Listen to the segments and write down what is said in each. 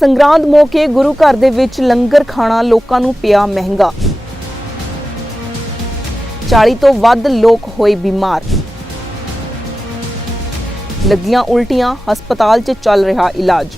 ਸੰਗਰਾਂਦ ਮੌਕੇ ਗੁਰੂ ਘਰ ਦੇ ਵਿੱਚ ਲੰਗਰ ਖਾਣਾ ਲੋਕਾਂ ਨੂੰ ਪਿਆ ਮਹਿੰਗਾ। 40 ਤੋਂ ਵੱਧ ਲੋਕ ਹੋਏ ਬਿਮਾਰ। ਲੱਗੀਆਂ ਉਲਟੀਆਂ, ਹਸਪਤਾਲ 'ਚ ਚੱਲ ਰਿਹਾ ਇਲਾਜ।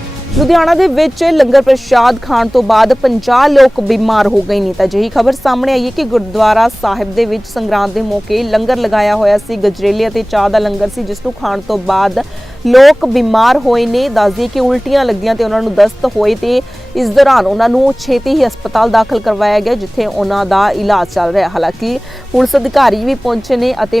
ਲੁਧਿਆਣਾ ਦੇ ਵਿੱਚ ਲੰਗਰ ਪ੍ਰਸ਼ਾਦ ਖਾਣ ਤੋਂ ਬਾਅਦ 50 ਲੋਕ ਬਿਮਾਰ ਹੋ ਗਏ ਨੇ ਤਾਂ ਜਿਹੀ ਖਬਰ ਸਾਹਮਣੇ ਆਈ ਹੈ ਕਿ ਗੁਰਦੁਆਰਾ ਸਾਹਿਬ ਦੇ ਵਿੱਚ ਸੰਗਰਾਂਦ ਦੇ ਮੌਕੇ ਲੰਗਰ ਲਗਾਇਆ ਹੋਇਆ ਸੀ, ਗਜਰੇਲੇ ਅਤੇ ਚਾਹ ਦਾ ਲੰਗਰ ਸੀ, ਜਿਸ ਨੂੰ ਖਾਣ ਤੋਂ ਬਾਅਦ ਲੋਕ ਬਿਮਾਰ ਹੋਏ ਨੇ। ਦੱਸਦੀ ਕਿ ਉਲਟੀਆਂ ਲੱਗੀਆਂ ਤੇ ਉਹਨਾਂ ਨੂੰ ਦਸਤ ਹੋਏ ਤੇ ਇਸ ਦੌਰਾਨ ਉਹਨਾਂ ਨੂੰ ਛੇਤੀ ਹੀ ਹਸਪਤਾਲ ਦਾਖਲ ਕਰਵਾਇਆ ਗਿਆ, ਜਿੱਥੇ ਉਹਨਾਂ ਦਾ ਇਲਾਜ ਚੱਲ ਰਿਹਾ। ਹਾਲਾਂਕਿ ਪੁਲਿਸ ਅਧਿਕਾਰੀ ਵੀ ਪਹੁੰਚੇ ਨੇ ਅਤੇ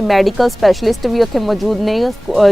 ਮੈਡੀਕਲ ਸਪੈਸ਼ਲਿਸਟ ਵੀ ਉੱਥੇ ਮੌਜੂਦ ਨੇ।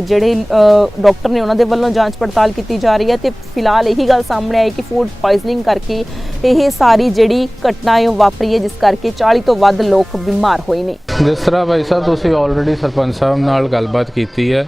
ਜਿਹੜੇ, ਅਹ ਡਾਕਟਰ ਨੇ ਉਹਨਾਂ ਦੇ ਵੱਲੋਂ ਜਾਂਚ ਪੜਤਾਲ ਕੀਤੀ ਜਾ ਰਹੀ ਹੈ ਤੇ ਫਿਲਹਾਲ ਇਹੀ ਗੱਲ ਸਾਹਮਣੇ ਆਈ ਕਿ ਫੂਡ ਪੋਇਜ਼ਨਿੰਗ ਕਰਕੇ ਇਹ ਸਾਰੀ ਜਿਹੜੀ ਘਟਨਾ ਹੈ ਉਹ ਵਾਪਰੀ ਹੈ, ਜਿਸ ਕਰਕੇ 40 ਤੋਂ ਵੱਧ ਲੋਕ ਬਿਮਾਰ ਹੋਏ ਨੇ। ਜਿਸ ਤਰ੍ਹਾਂ ਭਾਈ ਸਾਹਿਬ, ਤੁਸੀਂ ਆਲਰੇਡੀ ਸਰਪੰਚ ਸਾਹਿਬ ਨਾਲ ਗੱਲਬਾਤ ਕੀਤੀ ਹੈ।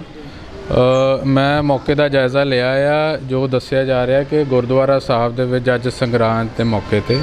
ਮੈਂ ਮੌਕੇ ਦਾ ਜਾਇਜ਼ਾ ਲਿਆ ਆ, ਜੋ ਦੱਸਿਆ ਜਾ ਰਿਹਾ ਕਿ ਗੁਰਦੁਆਰਾ ਸਾਹਿਬ ਦੇ ਵਿੱਚ ਅੱਜ ਸੰਗਰਾਂਦ ਦੇ ਮੌਕੇ ਤੇ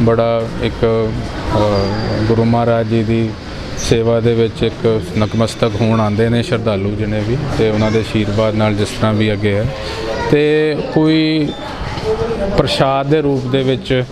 ਬੜਾ ਇੱਕ ਗੁਰੂ ਮਹਾਰਾਜ ਜੀ ਦੀ ਸੇਵਾ ਦੇ ਵਿੱਚ ਇੱਕ ਨਕਮਸਤਕ ਹੋਣ ਆਉਂਦੇ ਨੇ ਸ਼ਰਧਾਲੂ ਜਿਹਨੇ ਵੀ, ਤੇ ਉਹਨਾਂ ਦੇ ਆਸ਼ੀਰਵਾਦ ਨਾਲ ਜਿਸ ਤਰ੍ਹਾਂ ਵੀ ਅੱਗੇ ਹੈ। ਤੇ ਕੋਈ ਪ੍ਰਸ਼ਾਦ ਦੇ ਰੂਪ ਦੇ ਵਿੱਚ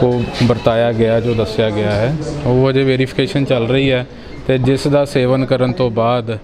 ਕੋ ਵਰਤਾਇਆ ਗਿਆ, ਜੋ ਦੱਸਿਆ ਗਿਆ ਹੈ। ਉਹ ਅਜੇ ਵੈਰੀਫਿਕੇਸ਼ਨ ਚੱਲ ਰਹੀ ਹੈ ਤੇ ਜਿਸ ਦਾ ਸੇਵਨ ਕਰਨ ਤੋਂ ਬਾਅਦ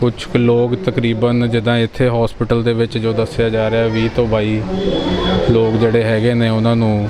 ਕੁਝ ਕੁ ਲੋਕ ਤਕਰੀਬਨ ਜਿੱਦਾਂ ਇੱਥੇ ਹਸਪੀਟਲ ਦੇ ਵਿੱਚ ਜੋ ਦੱਸਿਆ ਜਾ ਰਿਹਾ 20 ਤੋਂ 22 ਲੋਕ ਜਿਹੜੇ ਹੈਗੇ ਨੇ ਉਹਨਾਂ ਨੂੰ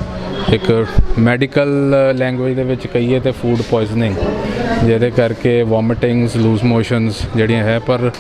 ਇੱਕ ਮੈਡੀਕਲ ਲੈਂਗੁਏਜ ਦੇ ਵਿੱਚ ਕਹੀਏ ਤੇ ਫੂਡ ਪੋਇਜ਼ਨਿੰਗ ਜਿਹਦੇ ਕਰਕੇ ਵੋਮਿਟਿੰਗਸ ਲੂਜ਼ ਮੋਸ਼ਨਸ ਜਿਹੜੀਆਂ ਹੈ, ਪਰ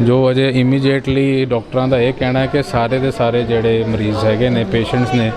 ਜੋ ਅਜੇ ਇਮੀਡੀਏਟਲੀ ਡਾਕਟਰਾਂ ਦਾ ਇਹ ਕਹਿਣਾ ਹੈ ਕਿ ਸਾਰੇ ਦੇ ਸਾਰੇ ਜਿਹੜੇ ਮਰੀਜ਼ ਹੈਗੇ ਨੇ ਪੇਸ਼ੈਂਟਸ ਨੇ,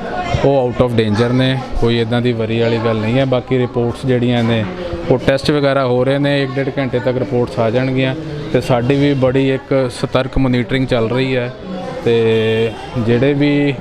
ਉਹ ਆਊਟ ਆਫ ਡੇਂਜਰ ਨੇ, ਕੋਈ ਇਦਾਂ ਦੀ ਵਰੀ ਵਾਲੀ ਗੱਲ ਨਹੀਂ ਹੈ, ਬਾਕੀ ਰਿਪੋਰਟਸ ਜਿਹੜੀਆਂ ਨੇ, ਉਹ ਟੈਸਟ ਵਗੈਰਾ ਹੋ ਰਹੇ ਨੇ 1.5 ਘੰਟੇ ਤੱਕ ਰਿਪੋਰਟਸ ਆ ਜਾਣਗੀਆਂ। ਤੇ ਸਾਡੀ ਵੀ ਬੜੀ ਇੱਕ ਸਤਰਕ ਮੋਨੀਟਰਿੰਗ ਚੱਲ ਰਹੀ ਹੈ ਤੇ ਜਿਹੜੇ ਵੀ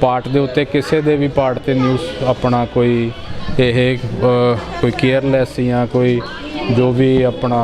ਪਾਰਟ ਦੇ ਉੱਤੇ ਕਿਸੇ ਦੇ ਵੀ ਪਾਰਟ ਤੇ ਨਿਊਜ਼ ਆਪਣਾ ਕੋਈ ਇਹ ਕੋਈ ਕੇਅਰਲੈਸ ਜਾਂ ਕੋਈ ਜੋ ਵੀ ਆਪਣਾ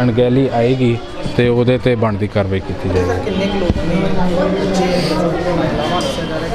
ਅਣਗਹਿਲੀ ਆਏਗੀ ਤੇ ਉਹਦੇ ਤੇ ਬਣਦੀ ਕਾਰਵਾਈ ਕੀਤੀ ਜਾਏਗੀ। ਕਿੰਨੇ ਲੋਕ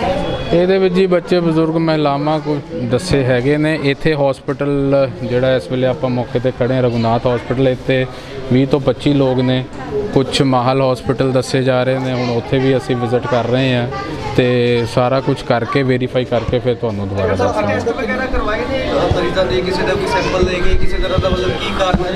ਨੇ? ਇਹਦੇ ਵਿੱਚ ਜੀ ਬੱਚੇ ਬਜ਼ੁਰਗ ਮਹਿਲਾਵਾਂ ਕੋ ਦੱਸੇ ਹੈਗੇ ਨੇ। ਇੱਥੇ ਹਸਪੀਟਲ ਜਿਹੜਾ ਇਸ ਵੇਲੇ ਆਪਾਂ ਮੌਕੇ ਤੇ ਖੜੇ ਹਾਂ, ਰਘੁਨਾਥ ਹਸਪੀਟਲ ਇੱਥੇ 20 ਤੋਂ 25 ਲੋਕ ਨੇ। ਕੁਝ ਮਾਹਲ ਹਸਪੀਟਲ ਦੱਸੇ ਜਾ ਰਹੇ ਨੇ, ਹੁਣ ਉੱਥੇ ਵੀ ਅਸੀਂ ਵਿਜ਼ਿਟ ਕਰ ਰਹੇ ਹਾਂ। ਤੇ ਸਾਰਾ ਕੁਝ ਕਰਕੇ ਵੈਰੀਫਾਈ ਕਰਕੇ ਫਿਰ ਤੁਹਾਨੂੰ ਦੁਬਾਰਾ ਦੱਸਾਂਗੇ। ਦੇ ਦਾ ਦੇ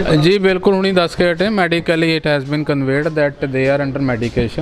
ਦਾ ਜੀ ਬਿਲਕੁਲ ਹੁਣੀ ਦੱਸ ਕੇ ਹਟੇ medically it has been conveyed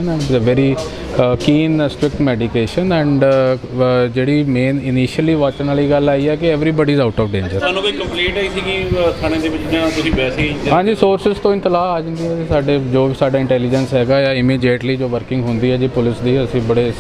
and the very uh, keen uh, strict medication and uh, uh, ਜਿਹੜੀ ਮੇਨ ਇਨੀਸ਼ੀਅਲੀ ਵਾਚਣ ਵਾਲੀ ਗੱਲ ਆਈ ਹੈ ਕਿ everybody is out of danger ਸਾਨੂੰ ਕੋਈ ਕੰਪਲੇਂਟ ਆਈ ਸੀਗੀ ਅ, ਥਾਣੇ ਦੇ ਵਿੱਚ ਜਾਂ ਤੁਸੀਂ ਵੈਸੇ ਹੀ ਹਾਂਜੀ ਸੋਰਸਸ ਤੋਂ ਇਤਲਾਹ ਆ ਜਾਂਦੀ ਹੈ ਜੀ ਸਾਡੇ ਜੋ ਵੀ ਸਾਡਾ ਇੰਟੈਲੀਜੈਂਸ ਹੈਗਾ ਜਾਂ ਇਮੀਡੀਏਟਲੀ ਜੋ ਵਰਕਿੰਗ ਹੁੰਦੀ ਹੈ ਜੀ ਪੁਲਿਸ ਦੀ ਅਸੀਂ ਬੜੇ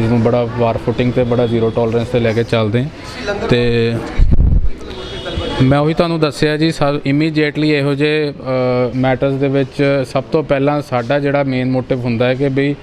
ਚੀਜ਼ ਨੂੰ ਬੜਾ ਵਾਰ ਫੁੱਟਿੰਗ ਤੇ ਬੜਾ ਜ਼ੀਰੋ ਟੋਲਰੈਂਸ ਤੇ ਲੈ ਕੇ ਚੱਲਦੇ ਹਾਂ। ਤੇ ਮੈਂ ਉਹੀ ਤੁਹਾਨੂੰ ਦੱਸਿਆ ਜੀ ਇਮੀਡੀਏਟਲੀ ਇਹੋ ਜਿਹੇ ਮੈਟਰਸ ਦੇ ਵਿੱਚ ਸਭ ਤੋਂ ਪਹਿਲਾਂ ਸਾਡਾ ਜਿਹੜਾ ਮੇਨ ਮੋਟਿਵ ਹੁੰਦਾ ਹੈ ਕਿ ਬਈ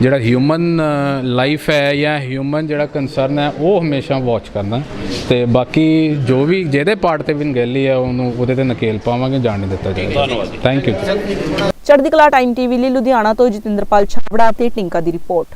ਜਿਹੜਾ ਹਿਊਮਨ ਲਾਈਫ ਹੈ ਜਾਂ ਹਿਊਮਨ ਜਿਹੜਾ ਕੰਸਰਨ ਹੈ ਉਹ ਹਮੇਸ਼ਾ ਵਾਚ ਕਰਨਾ। ਤੇ ਬਾਕੀ ਜੋ ਵੀ ਜਿਹਦੇ ਪਾਰਟ ਤੇ ਵੀ ਗੈਲੀ ਹੈ ਉਹਨੂੰ ਉਹਦੇ ਤੇ ਨਕੇਲ ਪਾਵਾਂਗੇ ਜਾਣ ਨਹੀਂ ਦਿੱਤਾ ਜਾਏਗਾ। ਧੰਨਵਾਦ ਜੀ। ਥੈਂਕ ਯੂ ਚੜ੍ਹਦੀ ਕਲਾ ਟਾਈਮ ਟੀਵੀ ਲਈ ਲੁਧਿਆਣਾ ਤੋਂ ਜਤਿੰਦਰਪਾਲ ਛਾਬੜਾ ਤੇ ਟਿੰਕਾ ਦੀ ਰਿਪੋਰਟ।